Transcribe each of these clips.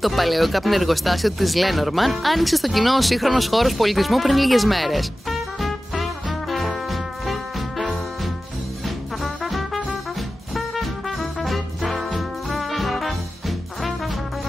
Το παλαιό καπνεργοστάσιο της Λένορμαν άνοιξε στο κοινό ο σύγχρονος χώρος πολιτισμού πριν λίγες μέρες.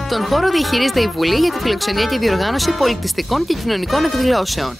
Τον χώρο διαχειρίζεται η Βουλή για τη φιλοξενία και διοργάνωση πολιτιστικών και κοινωνικών εκδηλώσεων.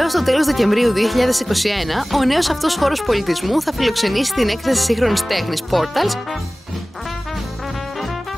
Έως το τέλος Δεκεμβρίου 2021, ο νέος αυτός χώρος πολιτισμού θα φιλοξενήσει την έκθεση σύγχρονης τέχνης Portals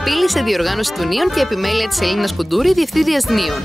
πύλης σε διοργάνωση του Νίων και επιμέλεια της Ελλήνας Κουντούρη, διευθύντριας Νίων.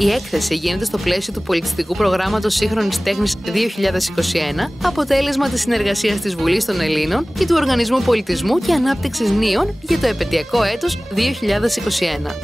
Η έκθεση γίνεται στο πλαίσιο του πολιτιστικού προγράμματος Σύγχρονης Τέχνης 2021, αποτέλεσμα της συνεργασίας της Βουλής των Ελλήνων και του Οργανισμού Πολιτισμού και Ανάπτυξης Νίων για το επαιτειακό έτος 2021.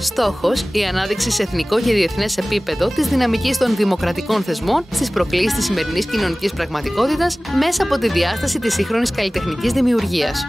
Στόχος, η ανάδειξη σε εθνικό και διεθνές επίπεδο της δυναμικής των δημοκρατικών θεσμών στις προκλήσεις της σημερινής κοινωνικής πραγματικότητας μέσα από τη διάσταση της σύγχρονης καλλιτεχνικής δημιουργίας.